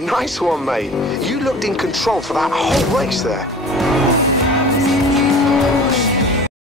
Nice one, mate. You looked in control for that whole race there.